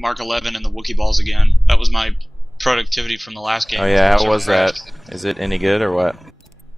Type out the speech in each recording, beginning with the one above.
Mark 11 and the Wookie balls again. That was my productivity from the last game. Oh yeah, how was that? crashed. Is it any good or what?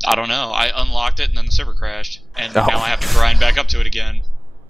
I don't know. I unlocked it and then the server crashed, and Oh. now I have to grind back up to it again.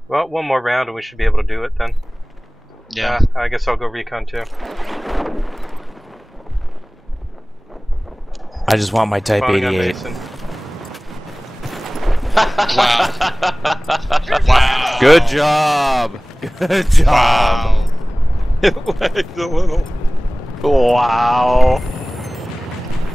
Well, one more round and we should be able to do it then. Yeah. Uh, I guess I'll go recon too. I just want my Type Spawning 88. Wow. wow. Good job. Good job. Wow. It lagged a little. Wow.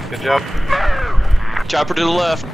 Good job. Chopper to the left.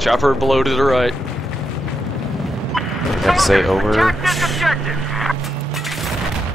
Chopper below to the right. Have to say over.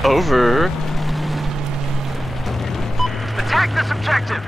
Over. Attack this objective!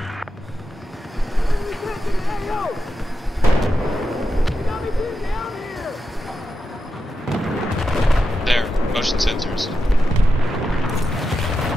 There. Motion sensors.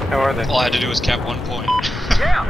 How are they? All I had to do was cap one point. Yeah!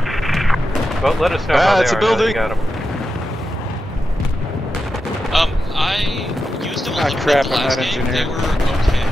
Well, let us know Ah, how they it's a are now that you building. um, I used them a Ah, crap, bit the I'm last not game. engineer. They were okay.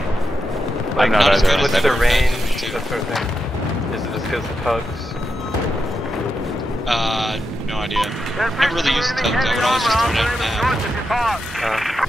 Like, not not as good What's they the range? then, That too. sort of thing. Is it just because of tugs? Uh, no idea. Never really used tugs. I would always just throw it out now. Uh,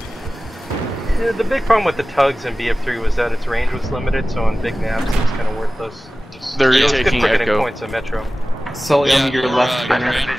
yeah, the big problem with the tugs in BF3 was that its range was limited, so on big maps it's kind of worthless. They're Yeah, It was good for getting Echo. points in Metro. Sully Yeah, on your or, left uh, banner. You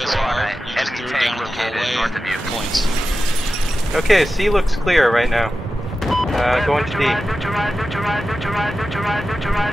just threw it down the hallway. Points. Okay, C looks clear right now. Uh, going to D.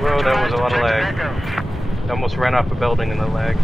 Whoa, that was a lot of lag. Almost ran off a building in the lag.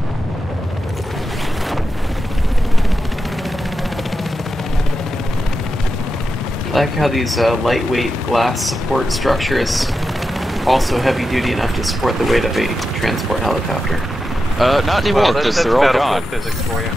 Like how these uh, lightweight glass support structure is also heavy duty enough to support the weight of a transport helicopter. Uh, not anymore Well, that- because that's they're all gone. physics for you.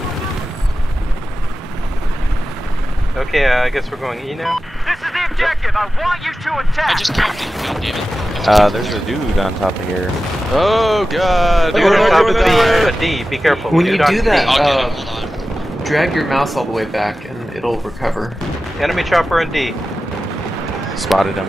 Okay, uh, I guess we're going E now. This is the objective! I want you to attack. I just capped it. God damn it. Uh, there's a dude on top of here. Oh god. We're on top of that D, way. uh, D, be careful. When Dude you do that, Uh, get it. Hold on. Drag your mouse all the way back and it'll recover. Enemy chopper in D. Spotted him.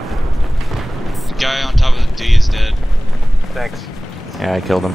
The guy on top of the D is dead. Thanks. Yeah, I killed him.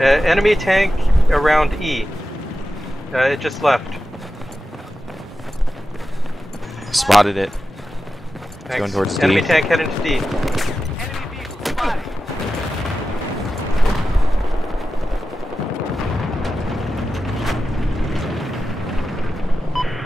Uh, enemy tank around E. Uh, it just left. Spotted it. Thanks. going towards D. Enemy tank heading to D.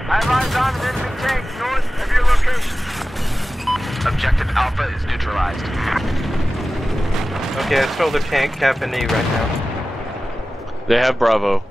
I rise on an enemy tank north of your location. Objective Alpha is neutralized. Okay, I stole the tank cap in E right now. They have Bravo.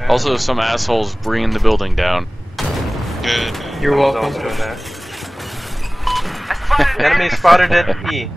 Uh, Also, some assholes bringing the building down. Good. You're someone's welcome. also doing that. Spotted an Enemy spotted at E.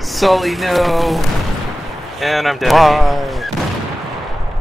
Sully, no! And I'm dead. at Why?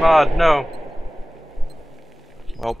Mod, no. Well,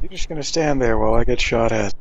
You're just gonna stand there while I get shot at.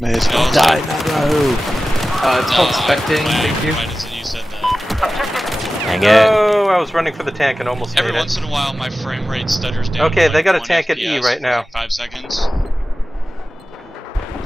Amazing. No, Die, Nando! Uh, it's No, called I- spectating, thank you. Right as you said that. Dang it. Oh, I was running for the tank and almost Every made once it. in a while, my frame rate stutters down. Okay, they like got a 1 tank at E right now. like Five seconds.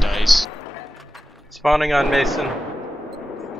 Dice. Spawning on Mason.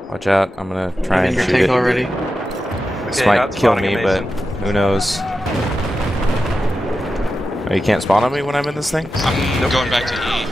Watch out, I'm gonna try I'm and your shoot tank it. already. This Okay, might kill me, but who knows? Oh, you can't spawn on me when I'm in this thing? I'm going back to E.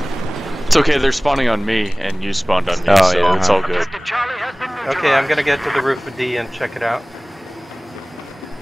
it's okay. They're spawning on me, and you spawned on me, Oh, so yeah, it's huh. all good. Objective Charlie has been neutralized. Okay, I'm gonna get to the roof of D and check it out.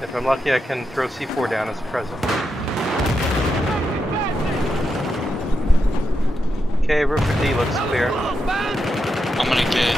If I'm lucky, I can throw C4 down as a present. Okay, roof of D looks clear. I'm gonna get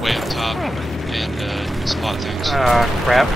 way up top and uh, spot things. Ah, crap.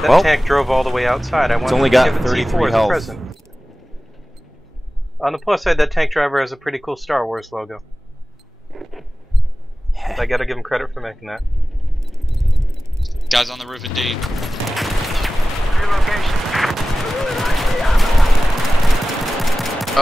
That Well, tank drove all the way outside. I wanted only to got give it 33 C4 as a health. present. On the plus side, that tank driver has a pretty cool Star Wars logo. I gotta give him credit for making that. Guys on the roof of D. Relocation.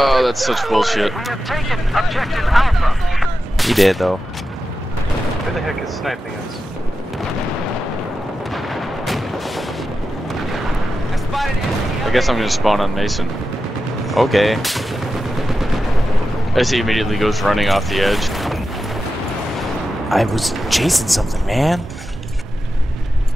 Oh, that's such bullshit. We have taken Objective Alpha. He did, though. Who the heck is sniping us? I guess I'm gonna spawn on Mason. Okay. As he immediately goes running off the edge. I was chasing something, man.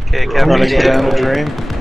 Okay, Captain. Running Dave. down the drain.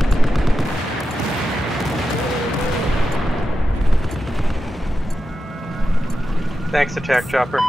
Thanks, attack chopper.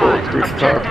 Bulletproof car.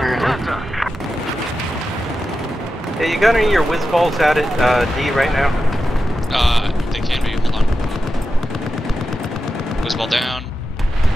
Yeah, you got any of your whiz balls out at uh, D right now? Uh, they can be. Hold on. Whizball down.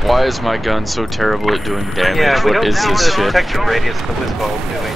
Why is my gun so terrible at doing damage? yeah, we don't is see this the shit? detection radius the whiz ball doing.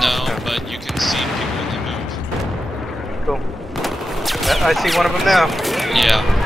No, but you can see people when they move. Cool. I, I see one of them now. Yeah.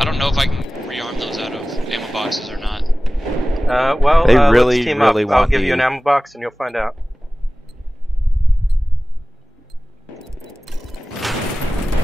I don't know if I can rearm those out of ammo boxes or not. Uh, well, They uh, really, let's team really up. I'll want give you an ammo box and you'll find out.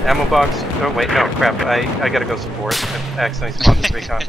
Ammo box. Oh wait, no, crap. I I gotta go support. I accidentally spawned this recon.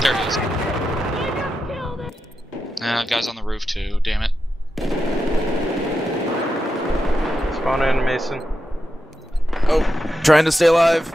There he is. Ah, guys on the roof too. Damn it. Spawn in, Mason. Oh, trying to stay alive.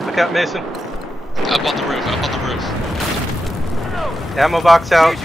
Look out, Mason. Up on the roof. Up on the roof. Ammo box out.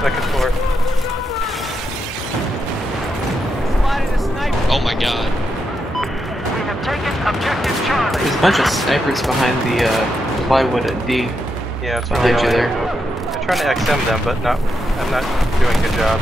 Second floor. Oh my god. We have taken objective Charlie. There's a bunch of snipers behind the uh, plywood at D. Yeah, it's Behind really you there. I'm trying to XM them, but not. I'm not doing a good job.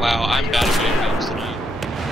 Wow, I'm bad at video games tonight.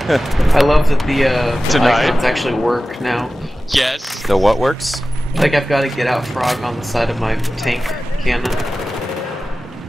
I love that the, uh, the Tonight? icons actually work now. Yes. The what works? Like I've got a get out frog on the side of my tank cannon.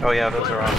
Oh yeah, those are on.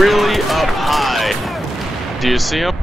Really up high. Do you see him?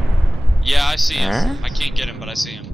Yeah, I see him. Huh? I can't get him, but I see him.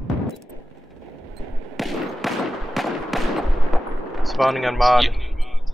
Spawning on mod. You-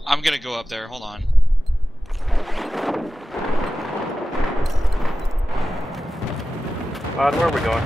I'm gonna go up there. Hold on. Mod, where are we going?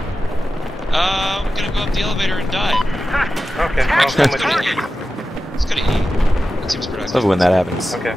Uh, I'm gonna go up the elevator and die. Okay, well, Actually, I'm let's with go to you. E. Let's go to E. That seems productive. Love when that happens. Okay.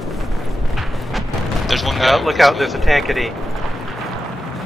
There's one guy. Uh, look out, there's a tank at E.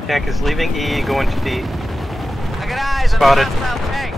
Tank is leaving E, going to D. I got eyes Spotted. on the tank.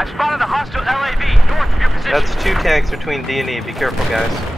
I've spotted a hostile LAV north of your position. That's two tanks between D and E. Be careful, guys.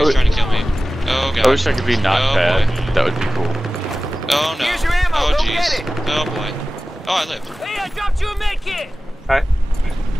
Oh, he's Oh. trying to kill me. Oh god. I wish I could be not Oh, bad. boy. That would be cool. Oh no. Here's your ammo, Oh go jeez. Oh boy. Oh, I lived. Hey, I dropped you a med kit. Alright,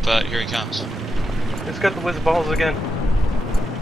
But here he comes. let's got the whiz balls again.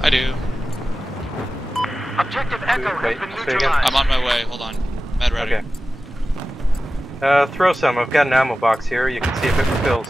I do. Objective Echo Wait, has been say again. neutralized. I'm on my way. Hold on. Med ready. Okay. Uh, throw some. I've got an ammo box here. You can see if it refills.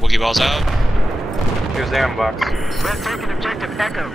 Wookie balls out. Here's the ammo box. We've taken objective Echo.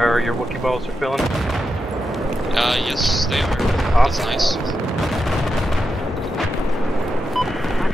Or your Wookie balls are filling. Uh, yes, they are. That's nice. We've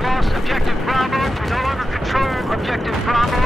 lost objective Bravo. We no longer control objective Bravo.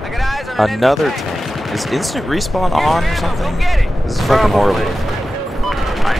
I got eyes on an Another tank. tank. Is instant respawn on or Here's your ammo, something? Go get it. This is fucking horrible. I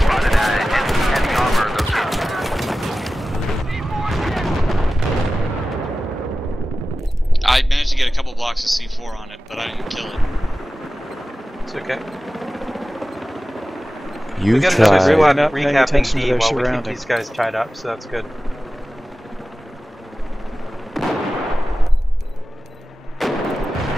spotted a heavy, heavy armor location. I managed to get a couple blocks of C4 on it, but I didn't kill it. It's okay. You we got another tried. squad Not paying recapping attention to D their while we keep surroundings. these guys tied up, so that's good.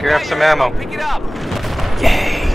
Grab some ammo. Pick it up. Yay!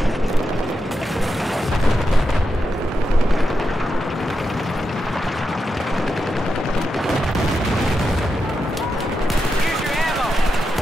Here's your ammo.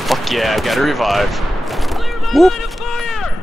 Fuck yeah, gotta revive. Whoop. line of fire.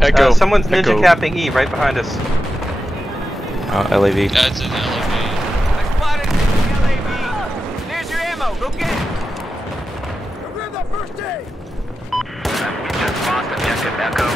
Echo. Uh, someone's ninja Echo. capping E right behind us. Oh, LAV. That's an LAV. I spotted the LAV. There's your ammo. Go get it. Go grab that first aid. We just lost objective Echo.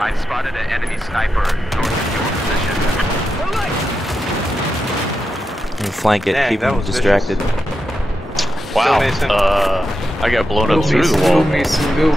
I've spotted an enemy sniper north of your position. You flank it, Dang, keep that him was distracted. Wow. Mason. Uh, I got blown Go up through Mason, the go wall. Mason, go.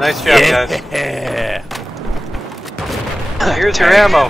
Nice job, guys. Yeah. Here's your ammo.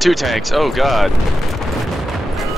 Two tanks. Oh god.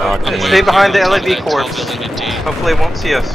Oh, Just dang. stay behind the Top LAV that corpse. building in D. Hopefully it won't see us.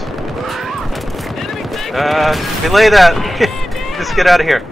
Uh, belay that. Just get out of here.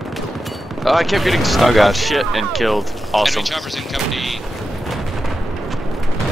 Oh, I kept getting stuck on gosh. shit and killed. Awesome. Enemy choppers incoming to E.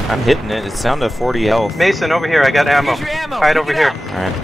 I'm hitting it. It's down to 40 health. Mason, over here. I got ammo. Hide over here. Alright.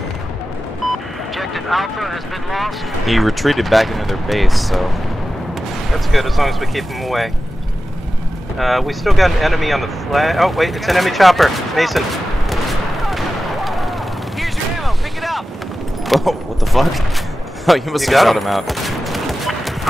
Objective Alpha has been lost. He retreated back into their base, so. That's good as long as we keep him away. Uh, we still got an enemy on the flag. Oh, wait, it's an enemy chopper. Mason. Here's your ammo. Pick it up. Oh, what the fuck? Oh, you must You have got shot him. him out.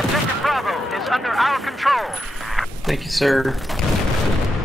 Objective Bravo is under our control. Thank you, sir.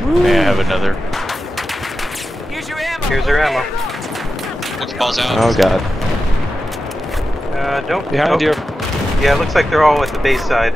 May I have another? Here's your ammo. Here's your ammo. Looks balls out. Oh god. Uh, don't. Behind you. Yeah, it looks like they're all at the base side.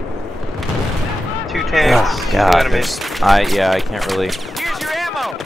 Two tanks, Oh, two god. enemies. I yeah, I can't really Here's your ammo.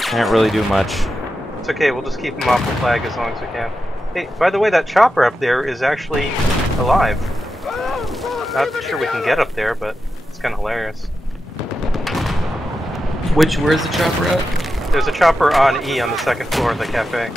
can't really do much. It's okay, we'll just keep them off the flag as long as we can. Hey, by the way, that chopper up there is actually alive. Not sure we can get up there, but it's kind of hilarious. Which, where's the chopper at? There's a chopper on E on the second floor of the cafe.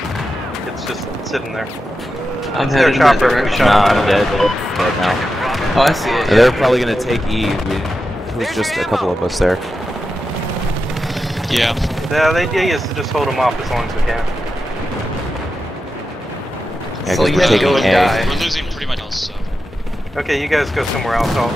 It's just sitting there. I'm It's their headed in that chopper. We direction. shot Nah, I'm down. dead. Dead now. Oh, I see it. yeah. They're probably gonna take E. We, it just a couple of us there. Yeah. The, the idea is to just hold them off as long as we can. Yeah, So 'cause you we're have to taking go and A. die. We're losing pretty much else, so. Okay, you guys go somewhere else. I'll,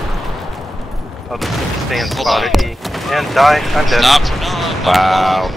I'll just stay in Hold spot on. at E. And die. I'm dead. Not for not. Wow.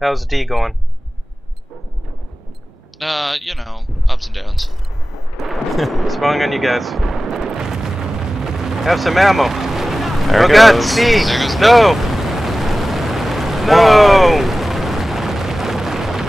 How's D going? uh, you know, ups and downs. Spawning on you guys. Have some ammo. There oh it god, goes. C! There goes No!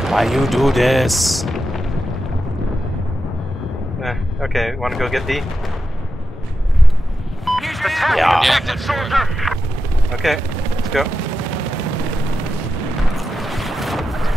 No! Why you do this? Eh, okay, wanna go get D? Here's your Yeah. Yeah, objective good for it. soldier. Okay, let's go.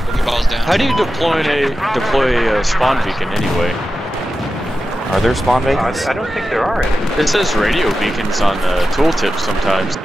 Boogie balls down. How do you deploy a deploy a spawn beacon anyway? Are there spawn Uh. I don't think there are any. It says radio beacons on the tooltip sometimes.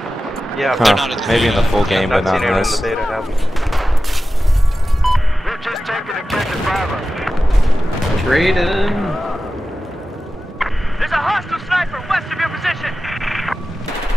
Yeah, Huh, but not in the maybe in the full Yeah, game, I've but not not in it in the this. Beta, haven't. We're just Bravo. Drayden. There's a hostile sniper west of your position.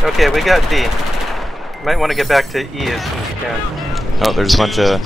Okay, we got D. Might want to get back to E as soon as you can. Oh, there's a bunch of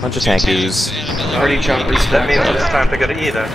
bunch of Two tanks tankies. and an Party LAV. That means it's time to go to E then.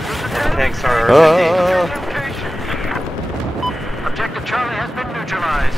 Tanks are Oh, ah. Location. Objective Charlie has been neutralized.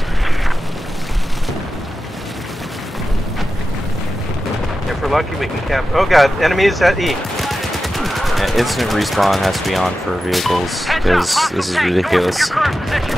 We're lucky, we can cap. Oh god, enemies at E. yeah, instant respawn has to be on for vehicles because this is tank north of ridiculous. Your current position.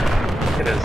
It is.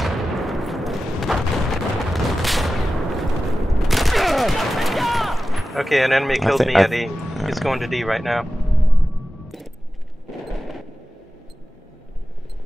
Okay, an enemy killed me I- at E. He's going to D right now.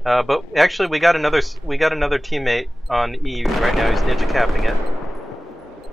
Uh, but actually, we got another we got another teammate on E right now. He's ninja capping it,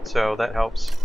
so that helps.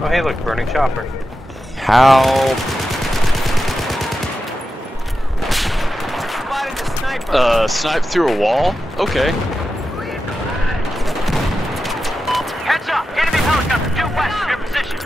Oh hey, look, burning chopper. Help! Spotted the sniper. Uh, snipe through a wall? Okay. Heads up, enemy helicopter due west of your position.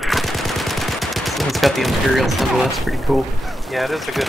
Someone's got the Imperial symbol. That's pretty cool. Yeah, it is a good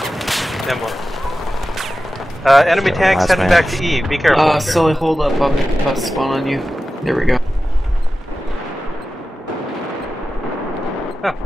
emblem. Uh, enemy Yeah, tanks heading match. back to E. Be careful. Uh, Sully, hold up. I'm about to spawn on you. There we go.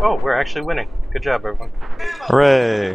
Oh, we're actually winning. Good job, everyone. Hooray!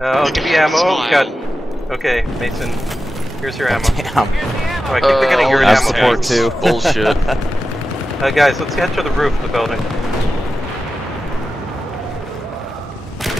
Uh, I'll give you ammo. Oh, God. Okay, Mason. Here's your ammo. Damn. Oh, I keep forgetting you're an Uh, I ammo. support tank. too. Bullshit. Uh, guys, let's head to the roof of the building.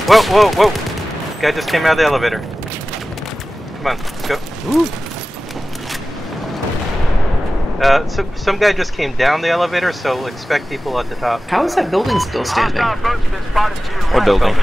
Whoa, whoa, whoa! Guy just came out of the elevator. Come on. Let's go. Uh, so, some guy just came down the elevator, so expect people at the top. How is that building still standing? Hostile boat's been spotted to your What building?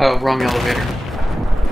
Oh, wrong elevator.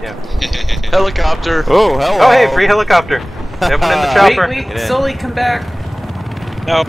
Yeah. helicopter. Oh, hello. Oh, hey, free helicopter. Everyone in the chopper. wait, Get in. Sully, come back. no.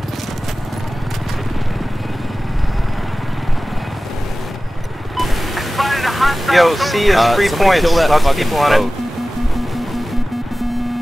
Spotted a hostile Yo. C is Uh, three somebody points. kill that Lots of fucking people on boat. it.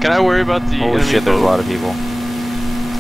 Can I worry about the Holy enemy shit, there's a lot of people.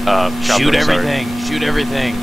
Uh, chopper, Shoot sorry. everything! Shoot everything!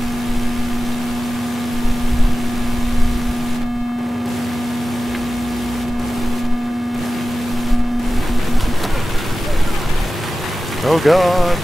Oh god!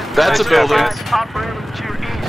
Enemy. That's a building. guys. Operating to your east.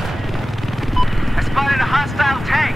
I spotted a hostile tank.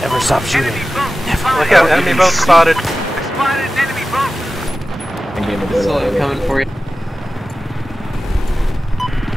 Never stop shooting. Enemy boat. Look out, enemy boat spotted. I spotted an enemy boat. Sully, I'm coming for you.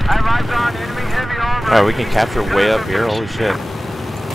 I arrived on enemy heavy armor. Alright, we can capture way up here, holy shit.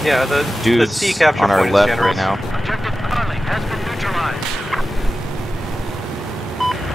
Yeah, the, Dudes the C capture on our point left generous. right now. Objective Charlie has been neutralized.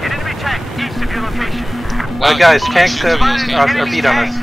An enemy tank east of your location. Wow, Uh, guys, tanks have, those are, are beat on us.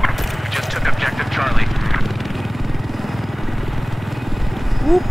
We just took objective Charlie. Whoop,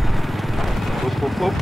whoop, whoop.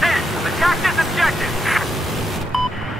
Then, attack this objective.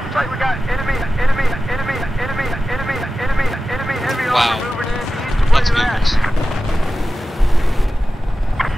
Looks like we got enemy, enemy, enemy, enemy, enemy, enemy, enemy heavy Wow. armor moving in east of where Lots of you're at. vehicles.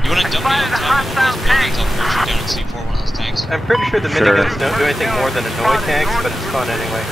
You wanna dump me on Spotted a top of one of hostile those buildings? I'll push you down and see for one of those tanks. I'm pretty sure the Sure. miniguns don't do anything more than annoy tanks, but it's fun anyway.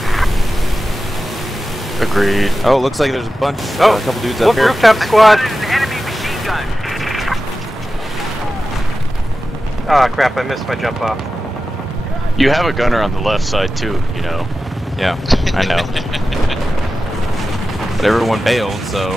Agreed. Oh, looks like there's a bunch, Oh, uh, a couple dudes up here. rooftop I squad. spotted an enemy machine gun. Ah, crap, I missed my jump off. You have a gunner on the left side too, you know. Yeah, I know. but everyone bailed, so.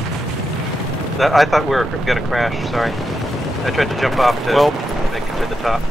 I thought we were gonna crash, sorry. I tried to jump off to Well- make it to the top.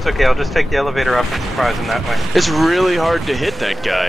It's okay, I'll just take the elevator up and surprise him that way. It's really hard to hit that guy.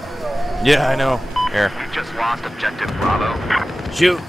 Yeah, I know. Here. We just lost objective Bravo. Shoot!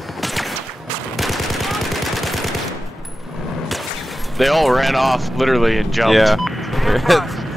They all ran off literally and jumped. Yeah.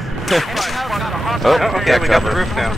Oh, oh, okay, got we got the cover. roof now.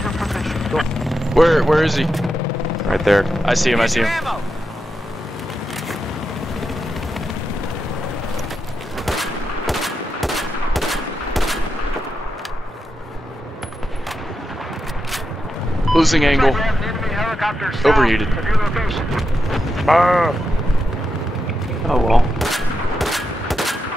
Where where is he? right there. I see him, I see your him. Ammo. Losing angle. We have an enemy helicopter south Overheated. of your location. Oh well.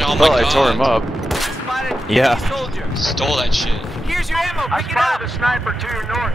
Oh my Well, I god. tore him up. Spotted Yeah. soldier. Stole that shit. Here's your ammo. I Pick it up. spotted a sniper to your north.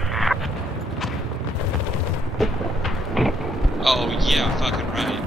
Oh yeah, fucking right.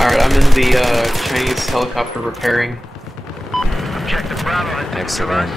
Alright, I'm in the uh, Chinese helicopter repairing. Objective Bravo has been Excellent.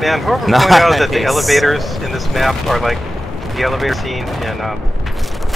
Man, whoever pointed out that the elevators in this map are like the elevator scene in um,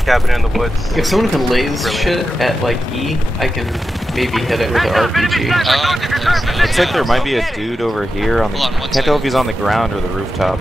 Cabin in the Woods. If someone can laze Brilliant. shit at like E, I can maybe hit it with the Heads up, enemy RPG. sniper north of your current okay. Looks like there might be a dude over here on the. Hold on Can't tell if he's on the ground or the rooftop.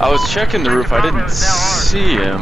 I was checking the roof, I didn't see him.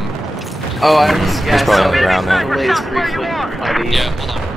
Oh, I was. Yeah, He's probably I on the ground then. laze briefly. Yeah, hold on.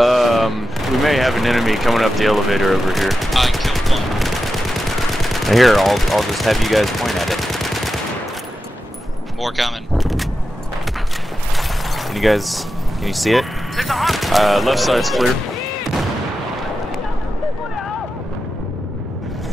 Um we may have an enemy coming up the elevator over here. I killed one. Here, I'll I'll just have you guys point at it. More coming. Can you guys? Can you see it? There's a hostile Uh left side's clear.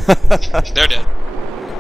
They're dead.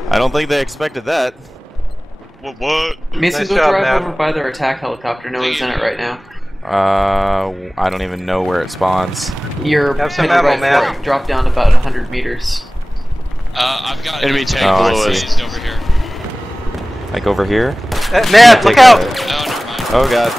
I don't think they expected that. What? What? Mason, Nice go job, drive Matt. over by their attack helicopter. No one's in it right now. Uh, I don't even know where it spawns. You're Have some ammo, right Matt. for. Drop down about 100 meters. Uh, I've got Enemy tank Oh, below I us. see. over here. Like over here? Uh, Matt, look out! a- No, never mind. Oh god.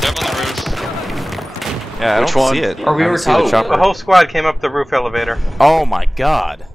They're on the roof. Yeah, I Which don't one? see it. Are we I don't over see the. The whole squad came up the roof elevator. Oh my god.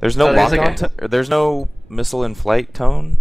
There's no Oh, there's lock a on. guy. To- or there's no missile in flight tone.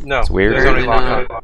No, It's weird. There's only lock on.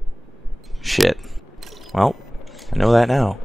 Shit. Well, I know that now.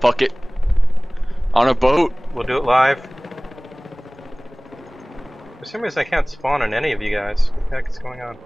Fuck it. On a boat. We'll do it live. For some reason, I can't spawn on any of you guys. What the heck is going on?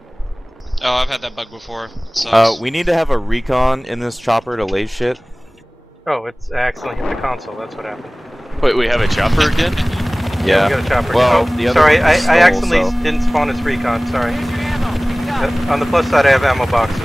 Oh, I've had that bug before. It. Uh, we need to have a recon in this chopper to lay shit. Oh, it's I accidentally hit the console. That's what happened. Wait, we have a chopper again? Yeah. We got a chopper. Well, oh, the other sorry, I, stole, I accidentally so- didn't spawn as recon. Sorry. On the plus side, I have ammo boxes.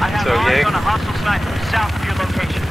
I have So, eyes Yay? on a hostile sniper south of your location.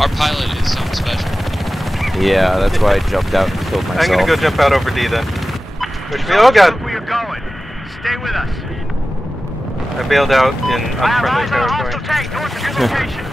Our pilot is something special. Yeah, that's why I jumped out and killed myself. I'm gonna go jump out over D then. Push me. Oh god! Where you're going. Stay with us. I bailed out in I have unfriendly eyes on a territory. tank north of your location.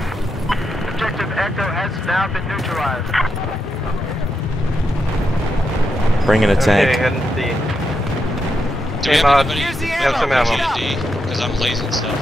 Objective Echo has now been neutralized. Bring in a Okay, tank. heading to D. Do Hey, we Mod. have anybody Here's the Have some ammo. Because I'm blazing stuff.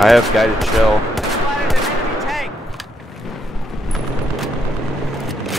I have guided shell. Spotted an enemy tank.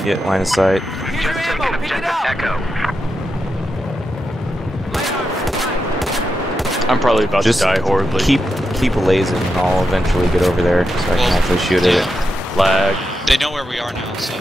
Get line of sight. Here's your Just ammo. taken Pick it objective up. Echo. I'm probably about Just to die horribly. Keep keep lazing and I'll eventually get over there so I can actually shoot at it. yeah, Lag. They know where we are now, so.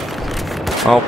Oh,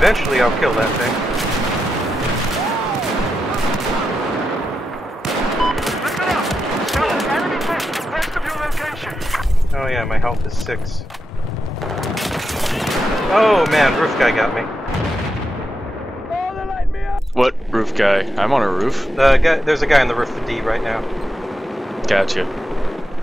Eventually, I'll kill that thing. Listen up. Show enemy push west of your location. Oh yeah, my health is six. Oh man, roof guy got me. What roof guy? I'm on a roof. The guy, there's a guy on the roof of D right now. Gotcha.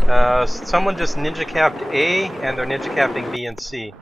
Uh, someone just ninja capped A, and they're ninja capping B and C.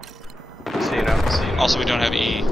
So you know. Also, we don't have E.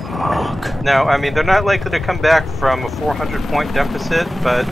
Fuck. Now, I mean, they're not likely to come back from a 400 point deficit, but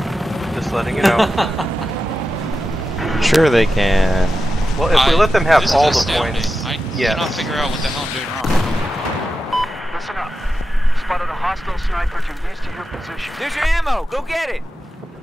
just letting you know. sure they can. well, if we let them have all the astounding. points, I yes. cannot figure out what the hell I'm doing wrong. Listen up. Spotted a hostile sniper to east of your position. There's your ammo. Go get it.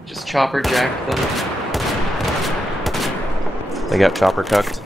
Just chopper jack them. They got chopper cucked.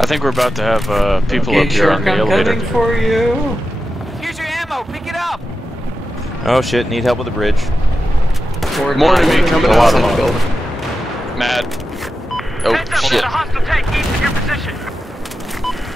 I think we're about to have uh, people Okay, up here sure, on the I'm elevator. coming for you. Here's your ammo. Pick it up. Oh shit, need help with the bridge. Or More not. enemy coming Go out. outside the building. Mad. Oh Heads up. shit. There's a hostile tank east of your position.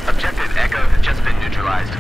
Objective Echo has just been neutralized.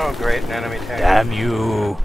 Oh, great, an enemy tank. Damn you.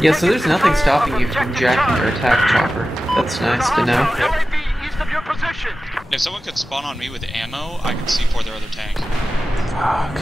Yeah, so there's nothing stopping you from jacking your attack chopper. That's nice to know. UAV east of your position. If someone could spawn on me with ammo, I could see for their other tank. Fuck.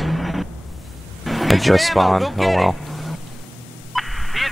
I just spawned. Oh well.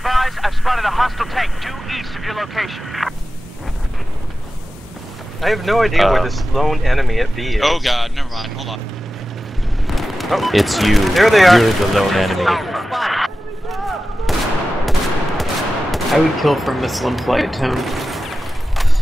Be advised, I've spotted a hostile tank due east of your location. I have no idea where Uh, this lone enemy at B is. Oh god, never mind. Hold on. Oh. It's you. There they are. You're the lone enemy. I would kill from missile and flight tone.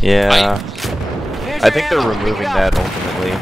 Yeah. Here's I think they're removing that ultimately.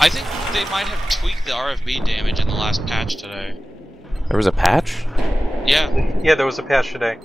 I think they might have tweaked the RFB damage in the last patch today. There was a patch? Yeah. Yeah, there was a patch today.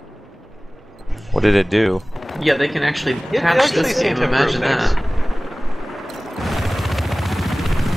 What did it do? Yeah, they can actually Yeah, patch they actually this game. to improve Imagine things. that.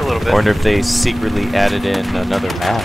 A little I bit. wonder if they secretly added in another map.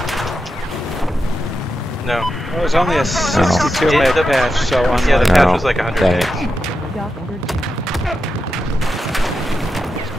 No. Well, it was only a 62 It- meg the- patch, so Yeah, the unlike patch No, was like 100 dang.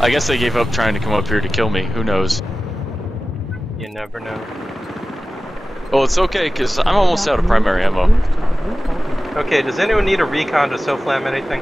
I guess they gave up trying to come up here to kill me. Who knows? You never know. Oh, it's okay, because I'm almost out of primary ammo. Okay, does anyone need a recon to SOFLAM anything?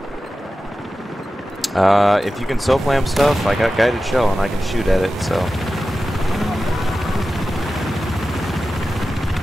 Uh, if you can SOFLAM stuff, I got guided shell and I can shoot at it, so.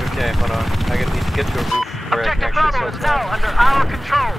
Okay, hold on. I gotta need to get to a roof where I can Objective actually Bravo is now under our control.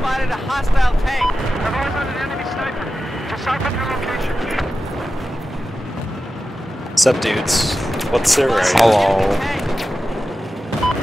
Spotted a hostile tank. I've eyes on an enemy sniper. Sup, dudes? What's their right? Hello.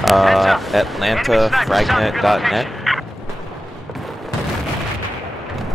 Uh, AtlantaFragnet.net.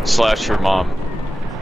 Slash your mom.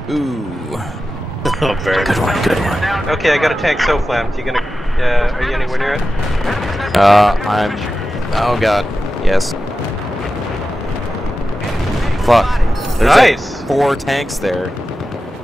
Ooh. Oh, very Good one, good one. Okay, I got a tank SOFLAMed. You gonna? Uh, are you anywhere near it? Uh, I'm. Oh god. Yes. Fuck. There's like Nice. four tanks there.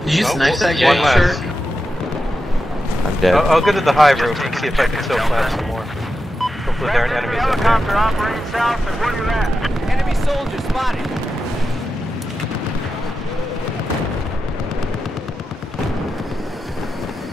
Did you Oh, snipe that one guy, less. shirt? I'm dead. I'll, I'll go to the high roof and see if I can still flam some more. Hopefully there aren't enemies up there. Helicopter operating south of where you're at. Enemy soldier spotted.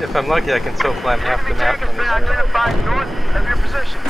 If I'm lucky, I can still flam half the Enemy map tank on has this been area. identified north of your position.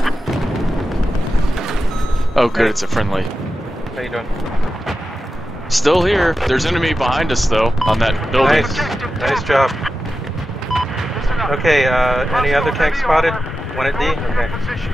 Oh, good, it's a friendly. How you doing? Still here. There's enemy behind us though, on that building. Nice. Nice job. Okay, uh, any other Hostile tanks spotted? One at D? north of your Okay. position.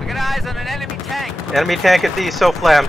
I got eyes on an enemy tank. Enemy tank at D, SOFLAMed.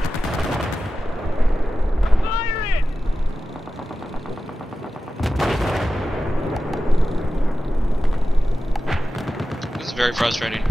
Fire it! This is very frustrating.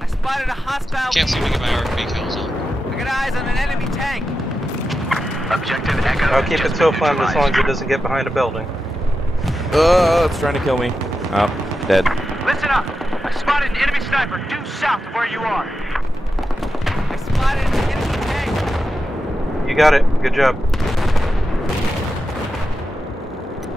I spotted a hostile. Can't seem to get my RFB kills on. I got eyes on an enemy tank. Objective Echo. I'll keep it so been as long as it doesn't get behind a building. Oh, it's trying to kill me. Oh, dead. Listen up. I spotted an enemy sniper due south of where you are. I spotted an enemy tank. You got it. Good job.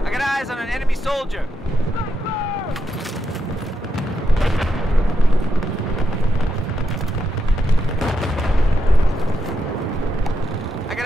I got eyes on an enemy soldier.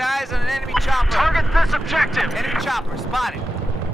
Eyes on an enemy chopper. Target this objective. Enemy chopper spotted.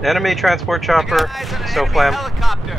Enemy transport chopper, got eyes on an so enemy flammed. helicopter.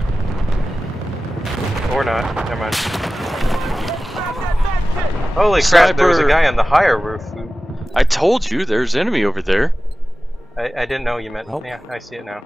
Or not. Never mind. Holy crap, there was a guy on the higher roof. I told you, there's enemy over there. I, I didn't know you meant. Nope. Yeah, I see it now.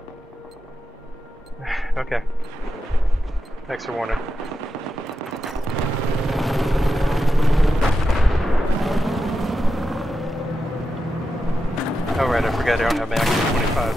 okay. Thanks for warning. Oh right, I forgot I don't have my X25.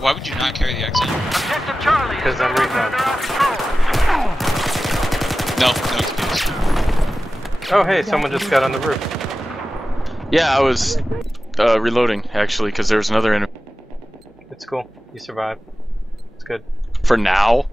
Why would you not carry the XM? Objective Charlie Because I'm no recon. longer under our control. No, no excuse. Oh hey, someone just got on the roof. Yeah, I was uh, reloading actually, because there was another enemy. It's cool. You survived. It's good. For now,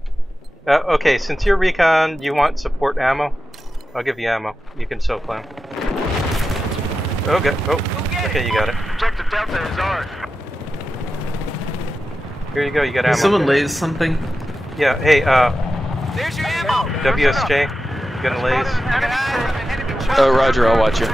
Uh, okay, since you're recon, you want support ammo? I'll give you ammo. You can SOFLAM. Oh, good. Oh, okay, you got it. Check Objective Delta is ours. Here you go. You got Can ammo. someone laze something? Yeah. Hey, uh, There's your ammo. WSJ, you gonna laze? I got eyes on an enemy chopper. uh, Roger, I'll watch you.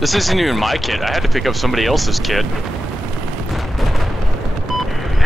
This isn't even my kit. I had to pick up somebody else's kit.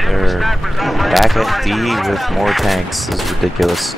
They're back at D with more tanks. This is ridiculous.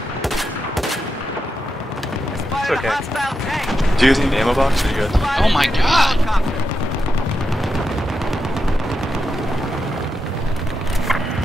Spotted okay. A. Do you need an ammo box? Are you good? Oh my God.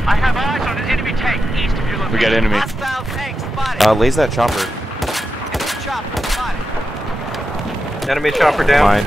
I have eyes on an enemy tank east of your location. We got enemy. Hostile tank spotted. Uh, laze that chopper. enemy chopper spotted. Enemy chopper down. Mine.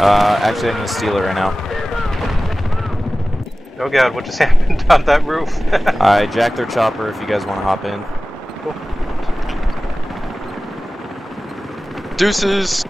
Uh, actually, I'm gonna steal it right now. Oh god, what just happened on that roof? I jacked their chopper if you guys want to hop in. Deuces.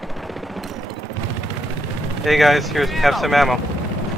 hey guys, here's have some ammo.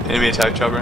Enemy attack chopper.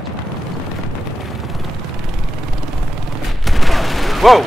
Whoa!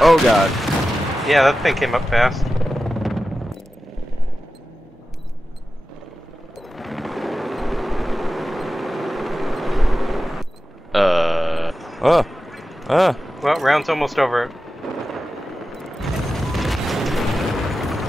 Oh god. Yeah, that thing came up fast. Uh, Uh. Uh. Well, round's almost over.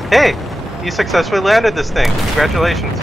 Hey, you successfully landed this thing. Congratulations.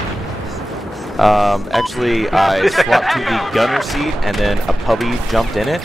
Um, actually, I swapped to the gunner seat, and then a puppy jumped in it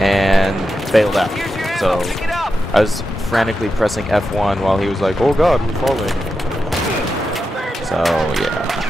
and bailed out. Here's your ammo. So Pick it up. I was frantically pressing F1 while he was like, "Oh God, we're falling." So yeah.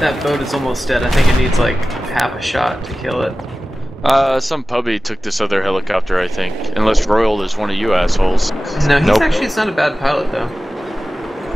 That boat is almost dead. I think it needs like half a shot to kill it. uh, some puppy took this other helicopter, I think. Unless Royal is one of you assholes. No, he's Nope. actually he's not a bad pilot though.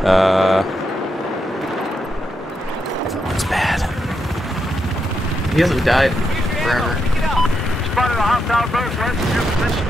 Uh. Everyone's bad. He hasn't died forever. Pick it up. Spotted a hostile bird west of your position.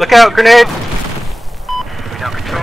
Look out, grenade! We now control.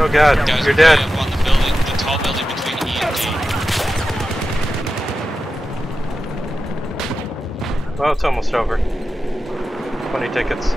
Oh god, Guys, you're dead. up on the building, the tall building between E and D. Well, it's almost over. 20 tickets.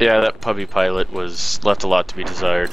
Yeah, that puppy pilot was left a lot to be desired.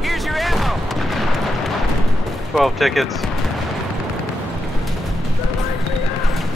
Here's your ammo. 12 tickets.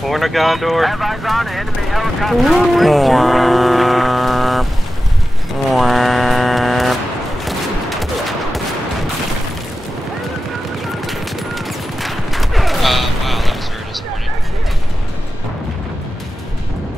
Horn of Gondor. Have eyes on enemy helicopter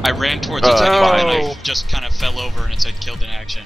I ran towards its Uh, head and. I just kind of fell over and it said killed in action.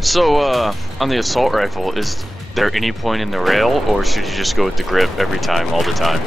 So, uh, on the assault rifle, is there any point in the rail, or should you just go with the grip every time, all the time?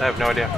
I have no idea.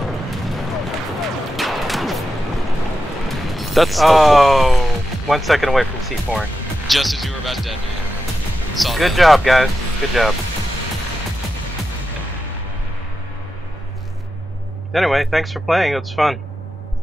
That's helpful. Oh, one second away from C4. Just as you were about to detonate. Saw Good that. job, guys. Good job. Anyway, thanks for playing. It was fun.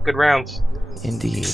Good rounds. Indeed.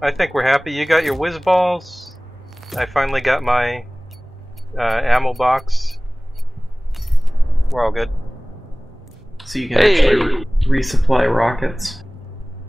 I think we're happy. You got your whiz balls. I finally got my uh, ammo box. We're all good. So you can Hey. actually re- resupply rockets.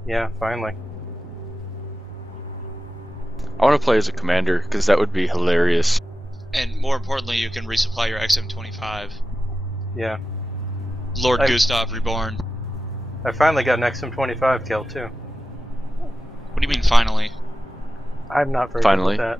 Yeah, finally. I want to play as a commander, because that would be hilarious. And more importantly, you can resupply your XM25. Yeah. Lord I- Gustav Reborn. I finally got an XM25 kill too. What do you mean finally? I'm not very Finally. good with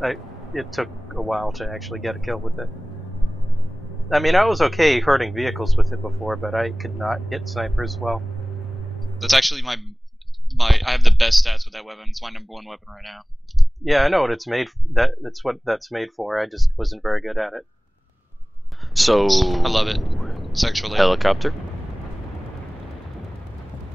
that. I, it took a while to actually get a kill with it. I mean, I was okay hurting vehicles with it before, but I could not hit snipers well. That's actually my my. I have the best stats with that weapon. It's my number one weapon right now. Yeah, I know what it's made. That that's what that's made for. I just wasn't very good at it. So, I love it. Sexually. helicopter?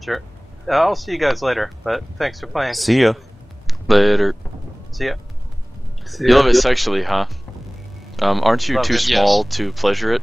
Sure. I'll see you guys later. But thanks for playing. See ya. Later. See ya. So, You love it sexually, huh? Um, aren't you Love too it. small to pleasure it?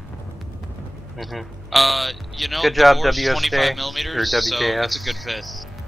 hmm Uh, you know, Good job, the board's WSJ, 25 millimeters, or so WKS. it's a good fit.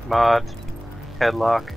Mod, headlock,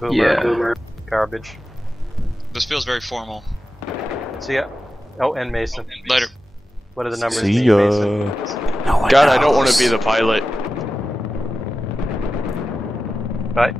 boomer, Yeah. boomer, garbage. This feels very formal. See ya. Oh, oh, and Mason. Later. What are the numbers? See ya. Mason? No God, knows. I don't want to be the pilot. Bye.